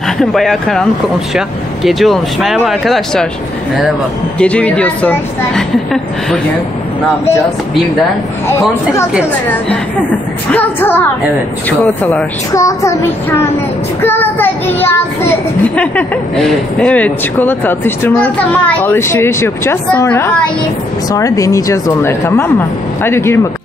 Bayağı karanlık olmuş ya. Gece olmuş. Merhaba arkadaşlar. Merhaba. Gece videosu. Arkadaşlar. Bugün ne yapacağız? Bim'den Evet, konfeti. çikolatalar aldım. Çikolatalar. Evet. Çikolata. Çikolatalar. Çikolata mekanı. Çikolata dünyası. Evet. Evet çikolata atıştırmalık Çikolata mahallesi. alışveriş yapacağız. Çikolata Sonra mahallesi. sonra deneyeceğiz onları tamam mı? Hadi girin bakalım.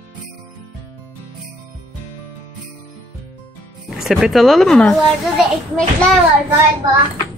Sepet alalım mı? Buralarda da ekmekler var galiba.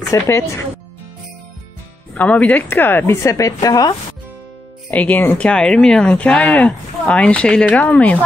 Sepet. Ama bir dakika bir sepet daha. Ege'ninki ayrı, Mira'nınki ayrı. Aynı şeyleri almayın.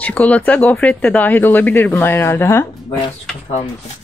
Çikolata, gofret de dahil olabilir buna herhalde ha? Beyaz çikolata almayacağım.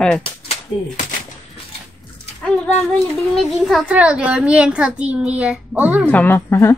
Evet. Anne ben böyle bilmediğim tatlar alıyorum yeni tadayım diye. Olur mu? Tamam. hı hı.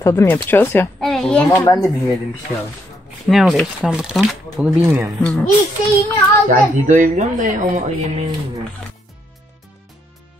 Tadım yapacağız ya. Evet O zaman ben de bilmediğim bir şey aldım. Ne oluyor işte bakalım. Bunu bilmiyorum. İlk şeyini aldım. Ya Dido'yu biliyorum da ama yemeğini bilmiyorum.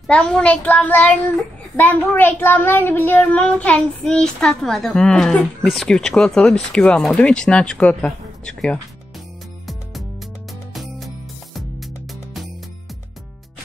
Ben bu reklamlarını ben bu reklamlarını biliyorum ama kendisini hiç tatmadım. Hmm. bisküvi, çikolatalı bisküvi ama değil mi? İçinden çikolata çıkıyor.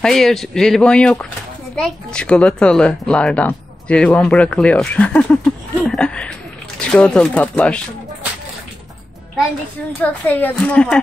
Hayır, jelibon yok. Neden ki? Çikolatalılardan. Jelibon bırakılıyor. Çikolatalı tatlar. Ben de şunu çok seviyordum ama.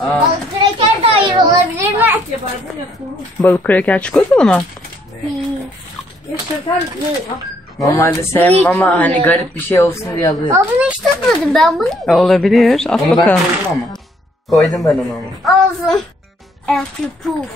Aa, Balık kraker de hayır olabilir mi? Balık kraker çikolatalı mı? normalde sevmem ama hani garip bir şey olsun diye alıyorum. Aa bunu hiç tatmadım ben bunu. E, Olabilir. At Onu ben bakalım. koydum ama. Koydum ben onu ama. Olsun. Elfie Poof.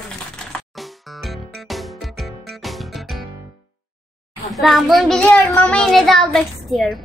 Ben bunu biliyorum ama yine de almak istiyorum.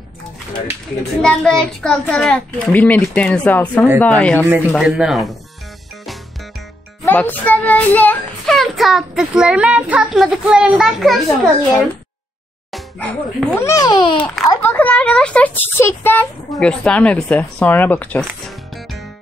İçinden böyle çikolatalar akıyor. Bilmediklerinizi alsanız Evet, daha ben iyi aslında. bilmediklerinden aldım. Ben Bak. işte böyle hem tattıklarım hem tatmadıklarımdan karışık alıyorum. Bu ne? Ay bakın arkadaşlar çiçekten. Gösterme bize. Sonra bakacağız.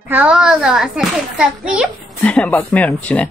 Tamam o zaman sepeti saklayayım. Bakmıyorum içine.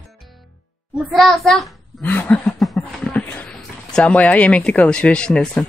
Mısır alsam Sen bayağı yemeklik alışverişindesin.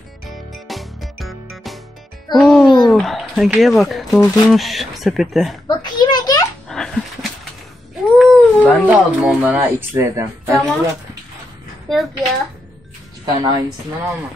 Oo, Ege'ye bak doldurmuş sepeti. bakayım Ege. Uuu. Ben de aldım ondan ha. Bence Tamam. bırak. Yok ya. Bir tane aynısından alma.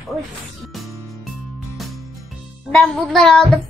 Ben bunları aldım.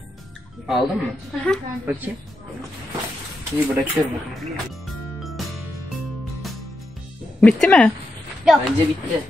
Aldın mı? Bakayım. İyi bırakıyorum. Bitti mi? Bence bitti.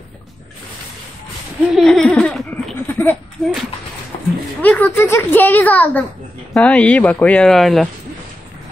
Bir kutucuk ceviz aldım. Ha iyi bak o yararlı.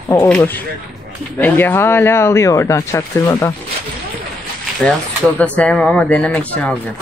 O olur. Ege hala alıyor oradan çaktırmadan. Beyaz çikolata sevmem ama denemek için alacağım.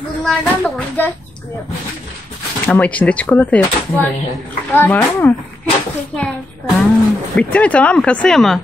Bunlardan da oyuncak çıkıyor. Ama içinde çikolata yok. Var. Var mı? Şeker çikolata. Bitti mi tamam mı? Kasaya mı?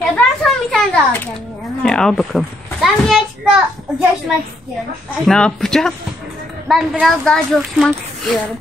Ya ben son bir tane daha alacağım ya. Al bakalım. Ben birazcık daha coşmak istiyorum. Ne yapacağız? Ben biraz daha coşmak istiyorum.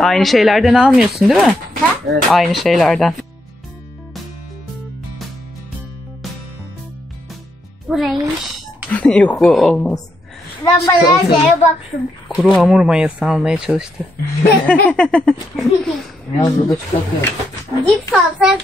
Aynı şeylerden almıyorsun değil mi? Ha? Aynı şeylerden. Bu neymiş? yok o olmaz. Ben bayağı şeye baktım. Kuru hamur mayası almaya çalıştı. Yalnız burada çikolata yok. Cips alsak.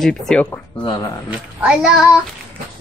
Cips yok. Zararlı. Allah.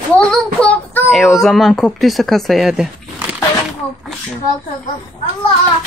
Kolum koptu. E o zaman koptuysa kasaya hadi. Kolum koptu. Kalkalım. Allah.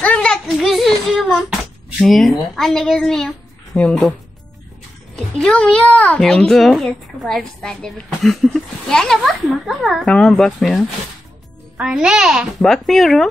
Dur bir dakika gözünüzü yumun. Niye? Ne? Anne gözünü yum. Yumdu. Yum yum. Yumdu. Yani bakma baba. Tamam bakmıyor. Anne. Bakmıyorum.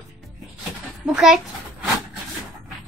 Bu kaç?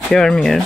Görmüyorum.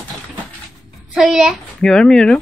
Söyle. Görmüyorum.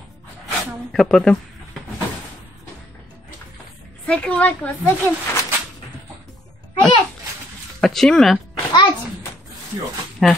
Kapadım. Sakın bakma sakın. Hayır. Açayım mı? Aç. Heh.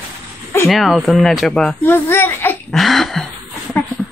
Ne aldın acaba? Mısır.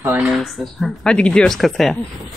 Tane mısır. Hadi gidiyoruz kasaya.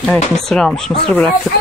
Evet mısır almış. Mısır bıraktık.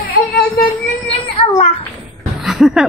Allah.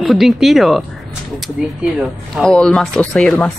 Puding değil o. Bu puding değil o. O olmaz. O sayılmaz.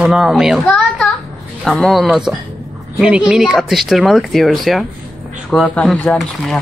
Onu almayalım. Ama olmaz o. Minik minik atıştırmalık diyoruz ya. Çikolatan güzelmiş mi ya?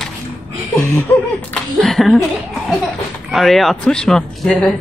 Araya atmış mı? Evet.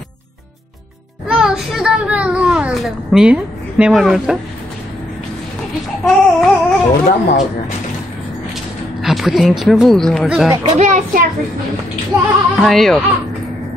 Ne olur şuradan böyle aldım. Niye? Ne var orada? Oradan mı aldın? Ha puding mi buldun bir orada? dakika bir aşağı koşayım. Ha yok.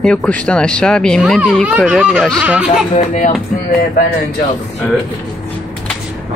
Yokuştan aşağı bir inme bir yukarı bir aşağı. Ben böyle yaptım ve ben önce aldım. Evet.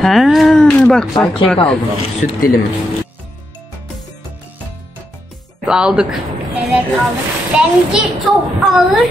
Ha bak Ben bak kek bak. aldım. Süt dilimi. Aldık. Evet aldım. Benimki çok ağır.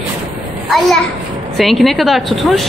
Allah. Seninki ne kadar tutmuş?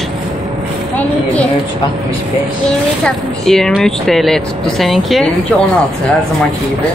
Benimki 23, 65. 23 60. 23 TL tuttu seninki. Benimki 16 her zamanki gibi.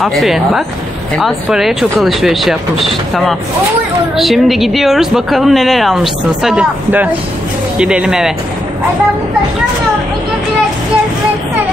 Aferin Hem az, bak. Az paraya çok alışveriş yapmış. Tamam. Oy oy oy. Şimdi gidiyoruz bakalım neler almışsınız. Hadi dön. Gidelim eve. Ay ben bu taşımıyorum. Ege biraz gezmetsene.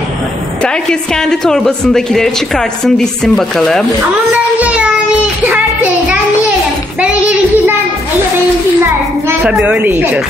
Herkes kendi torbasındakileri çıkartsın dizsin bakalım. Ama bence yani her şeyden yiyelim. Ben Ege'ninkinden, Ege benimkinden. Yani Tabii öyle yiyeceğiz.